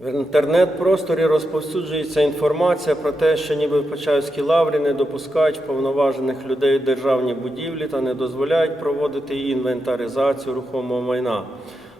В інтернет-просторі розповсюджується інформація про те, що ніби в Почаївській лаврі не допускають повноважених людей державні будівлі та не дозволяють проводити інвентаризацію рухомого майна.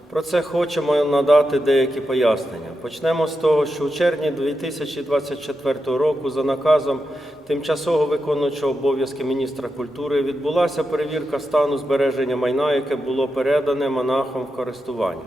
Про це хочемо надати деякі пояснення. Почнемо з того, що у червні 2024 року за наказом тимчасово виконуючого обов'язки міністра культури відбулася перевірка стану збереження майна, яке було передане монахам в користування.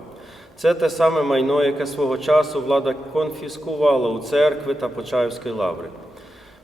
Це те саме майно, яке свого часу влада конфіскувала у церкви та Почаївської лаври.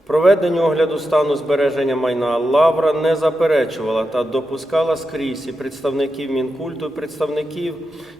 Проведенню огляду стану збереження майна Лавра не заперечувала та допускала скрізь і представників Мінкульту, і представників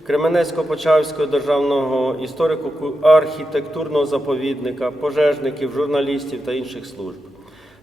Кременецько-Почаївського державного історико-архітектурного заповідника, пожежників, журналістів та інших служб.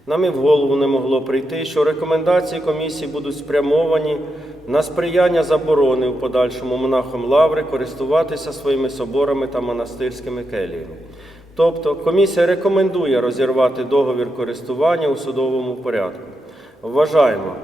Нам і в голову не могло прийти, що рекомендації комісії будуть спрямовані на сприяння заборони в подальшому монахам лаври користуватися своїми соборами та монастирськими келіями. Тобто комісія рекомендує розірвати договір користування у судовому порядку. Вважаємо,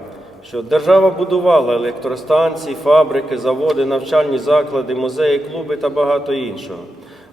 що держава будувала електростанції, фабрики, заводи, навчальні заклади, музеї, клуби та багато іншого.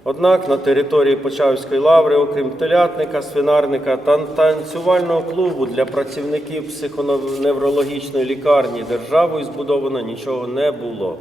Однак на території Почаївської лаври, окрім телятника, свинарника та танцювального клубу для працівників психоневрологічної лікарні державою збудовано нічого не було.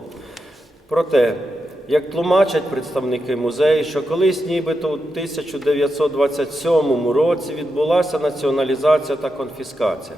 Проте, як тлумачать представники музею, що колись нібито у 1927 році відбулася націоналізація та конфіскація.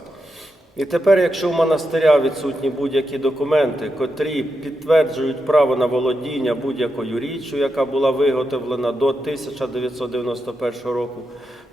І тепер, якщо у монастиря відсутні будь-які документи, котрі підтверджують право на володіння будь-якою річчю, яка була виготовлена до 1991 року,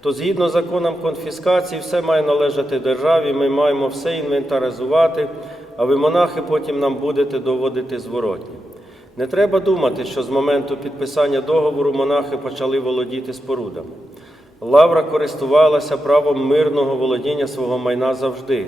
то згідно з законом конфіскації все має належати державі, ми маємо все інвентаризувати, а ви, монахи, потім нам будете доводити зворотні. Не треба думати, що з моменту підписання договору монахи почали володіти спорудами. Лавра користувалася правом мирного володіння свого майна завжди,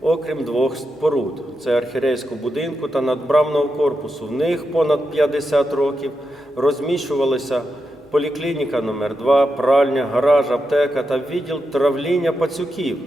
окрім двох споруд: це архірейського будинку та надбрамного корпусу. В них понад 50 років розміщувалися поліклініка номер 2 пральня, гараж, аптека та відділ травління пацюків.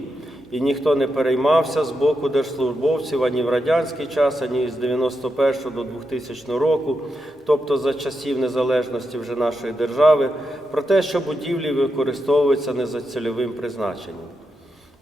І ніхто не переймався з боку держслужбовців ані в радянський час, ані з 91 до 2000 року, тобто за часів незалежності вже нашої держави, про те, що будівлі використовуються не за цільовим призначенням.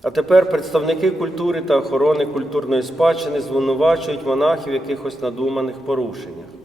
А тепер представники культури та охорони культурної спадщини звинувачують монахів в якихось надуманих порушеннях.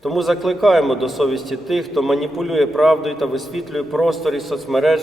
Тому закликаємо до совісті тих, хто маніпулює правдою та висвітлює просторі соцмереж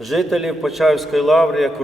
жителів Почаївської лаври як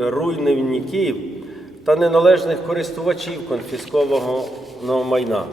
руйнівників та неналежних користувачів конфіскованого майна.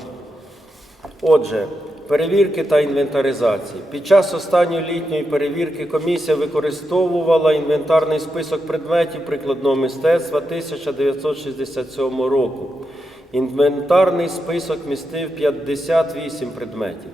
Отже, перевірки та інвентаризації. Під час останньої літньої перевірки комісія використовувала інвентарний список предметів прикладного мистецтва 1967 року. Інвентарний список містив 58 предметів.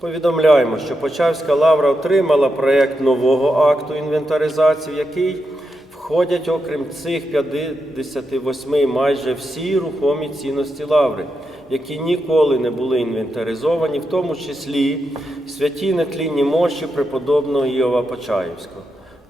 Повідомляємо, що Почаївська лавра отримала проєкт нового акту інвентаризації, в який входять, окрім цих 58, майже всі рухомі цінності лаври, які ніколи не були інвентаризовані, в тому числі святі нетлінні мощі преподобного Іова Почаївського.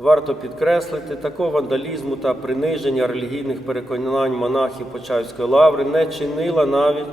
Варто підкреслити, такого вандалізму та приниження релігійних переконань монахів Почаївської лаври не чинила навіть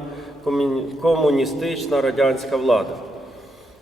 комуністична радянська влада.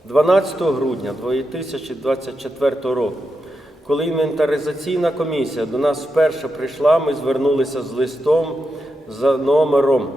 12 грудня 2024 року, коли інвентаризаційна комісія до нас вперше прийшла, ми звернулися з листом за номером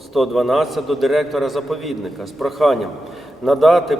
112 до директора заповідника з проханням надати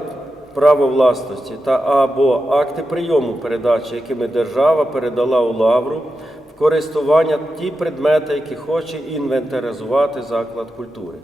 право власності та або акти прийому передачі, якими держава передала у лавру в користування ті предмети, які хоче інвентаризувати заклад культури.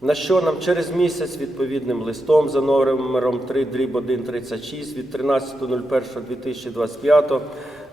На що нам через місяць відповідним листом за номером 3 дріб 136 від 13.01.2025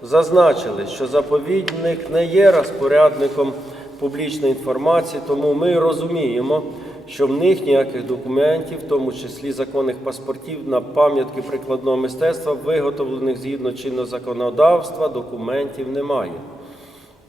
зазначили, що заповідник не є розпорядником публічної інформації, тому ми розуміємо, що в них ніяких документів, в тому числі законних паспортів на пам'ятки прикладного мистецтва, виготовлених згідно чинного законодавства, документів немає.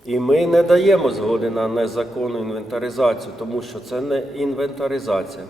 І ми не даємо згоди на незаконну інвентаризацію, тому що це не інвентаризація,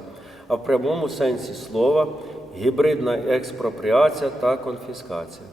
а в прямому сенсі слова гібридна експропріація та конфіскація.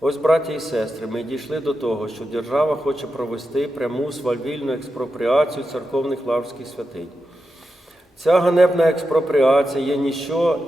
Ось, браті і сестри, ми дійшли до того, що держава хоче провести пряму свавільну експропріацію церковних лаврських святинь. Ця ганебна експропріація є ніщо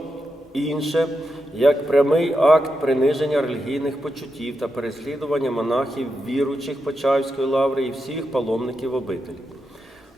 інше як прямий акт приниження релігійних почуттів та переслідування монахів, віручих Почаївської лаври і всіх паломників обителі.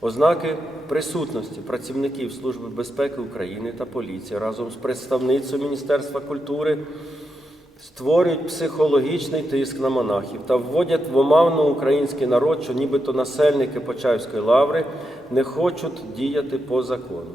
Ознаки присутності працівників Служби безпеки України та поліції разом з представництвом Міністерства культури створюють психологічний тиск на монахів та вводять в оману український народ, що нібито насельники Почаївської лаври не хочуть діяти по закону.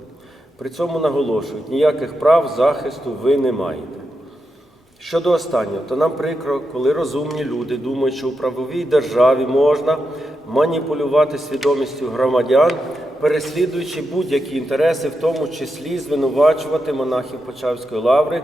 При цьому наголошують, ніяких прав захисту ви не маєте. Щодо останнього, то нам прикро, коли розумні люди думають, що у правовій державі можна маніпулювати свідомістю громадян, переслідуючи будь-які інтереси, в тому числі звинувачувати монахів Почаївської лаври.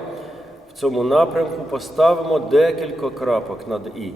Цьому напрямку поставимо декілька крапок над і.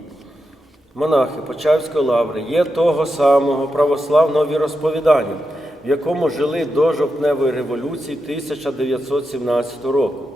Монахи Почаївської лаври є того самого православного віросповідання, в якому жили до жовтневої революції 1917 року.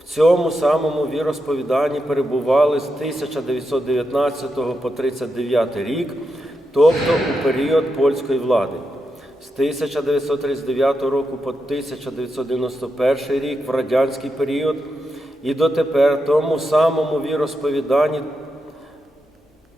В цьому самому віросповіданні перебували з 1919 по 39 рік, тобто у період польської влади. З 1939 року по 1991 рік в радянський період і дотепер тому самому віросповіданні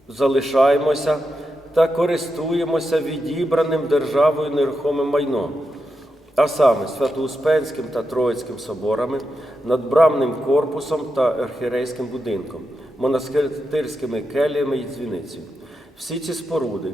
залишаємося та користуємося відібраним державою нерухомим майном, а саме Свято-Успенським та Троїцьким соборами, надбрамним корпусом та архірейським будинком, монастирськими келіями і дзвіницею. Всі ці споруди,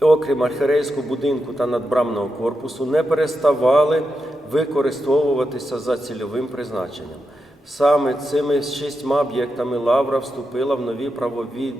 окрім архірейського будинку та надбрамного корпусу, не переставали використовуватися за цільовим призначенням. Саме цими шістьма об'єктами Лавра вступила в нові правові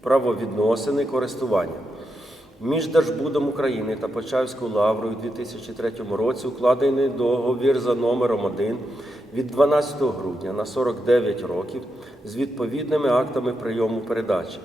правовідносини користування. Між Держбудом України та Почаївською лаврою у 2003 році укладений договір за номером 1 від 12 грудня на 49 років з відповідними актами прийому передачі.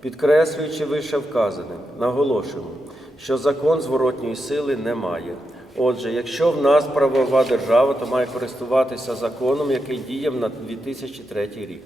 Підкреслюючи вище вказане, наголошуємо, що закон зворотньої сили не має. Отже, якщо в нас правова держава, то має користуватися законом, який діяв на 2003 рік.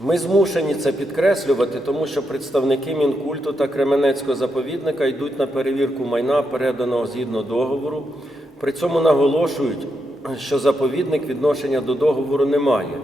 Ми змушені це підкреслювати, тому що представники Мінкульту та Кременецького заповідника йдуть на перевірку майна, переданого згідно договору. При цьому наголошують, що заповідник відношення до договору не має.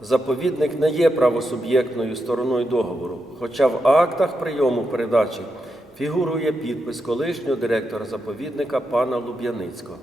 Заповідник не є правосуб'єктною стороною договору, хоча в актах прийому передачі фігурує підпис колишнього директора заповідника пана Луб'яницького.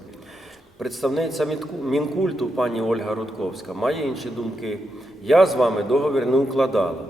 Представниця Мінкульту, пані Ольга Рудковська, має інші думки. Я з вами договір не укладала.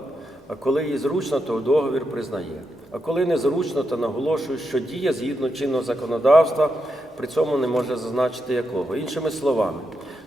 А коли їй зручно, то договір признає. А коли незручно, то наголошую, що діє згідно чинного законодавства, при цьому не може зазначити якого. Іншими словами,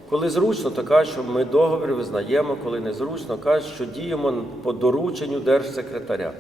коли зручно, то каже, що ми договір визнаємо, коли незручно, каже, що діємо по дорученню держсекретаря.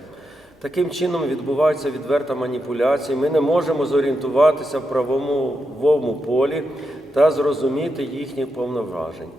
Таким чином відбувається відверта маніпуляція. Ми не можемо зорієнтуватися в правовому полі та зрозуміти їхніх повноважень.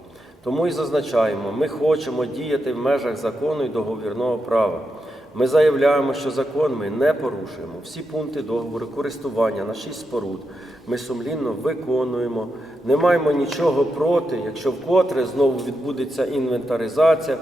Тому і зазначаємо, ми хочемо діяти в межах закону і договірного права. Ми заявляємо, що закон ми не порушуємо. Всі пункти договору користування на шість споруд ми сумлінно виконуємо. Не маємо нічого проти, якщо вкотре знову відбудеться інвентаризація.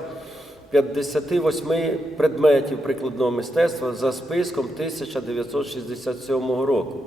58 предметів прикладного мистецтва за списком 1967 року.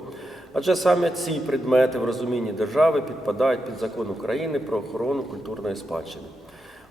Адже саме ці предмети в розумінні держави підпадають під закон України про охорону культурної спадщини.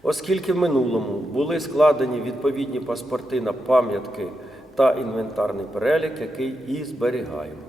Оскільки в минулому були складені відповідні паспорти на пам'ятки та інвентарний перелік, який і зберігаємо.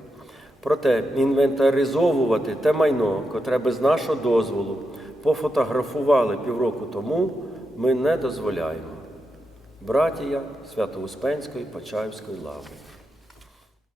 Проте інвентаризовувати те майно, котре без нашого дозволу пофотографували півроку тому, ми не дозволяємо. Братія Свято-Успенської Почаївської лаври.